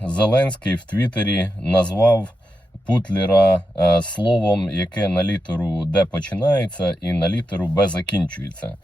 Зеленський в Твіттері назвав Путлера е, словом, яке на літеру Д починається, і на літеру Б закінчується.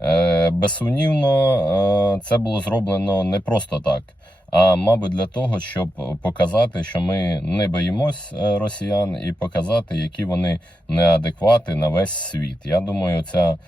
Е, безсумнівно, е, це було зроблено не просто так, а мабуть для того, щоб показати, що ми не боїмось росіян, і показати, які вони неадеквати на весь світ. Я думаю, ця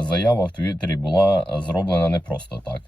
заява в Твіттері була зроблена не просто так.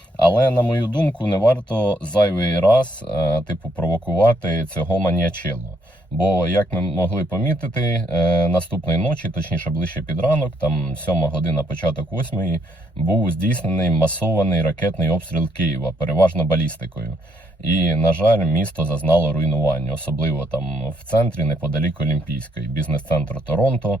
Але на мою думку, не варто зайвий раз, е, типу, провокувати цього маньячело. Бо, як ми могли помітити, е, наступної ночі, точніше ближче під ранок, там сьома година, початок восьмої, був здійснений масований ракетний обстріл Києва, переважно балістикою. І, на жаль, місто зазнало руйнування, особливо там в центрі, неподалік Олімпійської, бізнес-центр Торонто.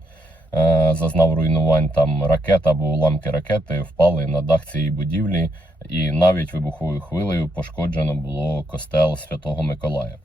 Е, Зазнав руйнувань там ракета або уламки ракети впали на дах цієї будівлі, і навіть вибуховою хвилею пошкоджено було костел Святого Миколая.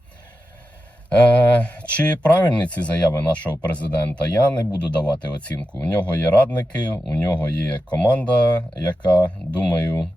Е, чи правильні ці заяви нашого президента? Я не буду давати оцінку. У нього є радники, у нього є команда, яка, думаю,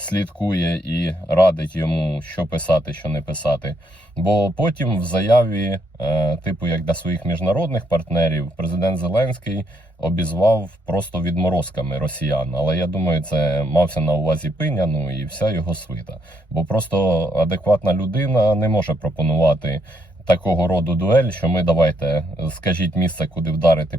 слідкує і радить йому, що писати, що не писати. Бо потім в заяві, е, типу як для своїх міжнародних партнерів, президент Зеленський обізвав просто відморозками росіян. Але я думаю, це мався на увазі пиня, ну і вся його свита. Бо просто адекватна людина не може пропонувати такого роду дуель, що ми давайте скажіть місце, куди вдарити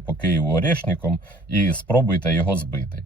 по Києву орешником, і спробуйте його збити.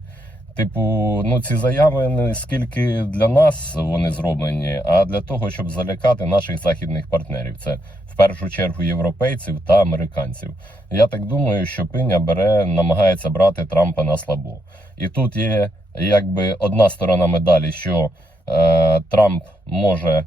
Типу, ну ці заяви не скільки для нас вони зроблені, а для того, щоб залякати наших західних партнерів. Це в першу чергу європейців та американців. Я так думаю, що пиня бере, намагається брати Трампа на слабо. І тут є якби одна сторона медалі, що е, Трамп може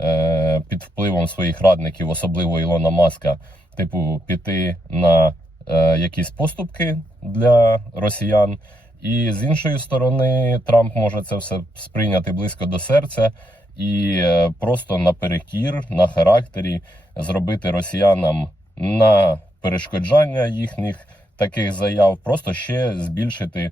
е, під впливом своїх радників, особливо Ілона Маска, типу, піти на е, якісь поступки для росіян. І з іншої сторони, Трамп може це все сприйняти близько до серця і е, просто наперекір, на характері зробити росіянам на перешкоджання їхніх таких заяв, просто ще збільшити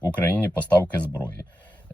Україні поставки зброї.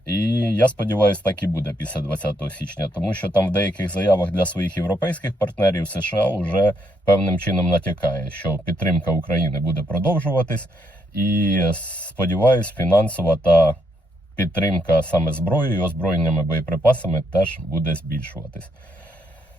І я сподіваюся, так і буде після 20 січня, тому що там в деяких заявах для своїх європейських партнерів США вже певним чином натякає, що підтримка України буде продовжуватись, і сподіваюсь, фінансова та підтримка саме зброєю, озброєннями боєприпасами теж буде збільшуватись.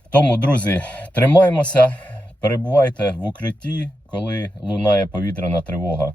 Тому, друзі, тримаймося, перебувайте в укритті, коли лунає повітряна тривога.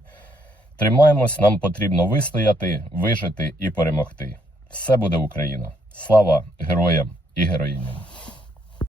Тримаємось, нам потрібно вистояти, вижити і перемогти. Все буде Україна. Слава героям і героїням!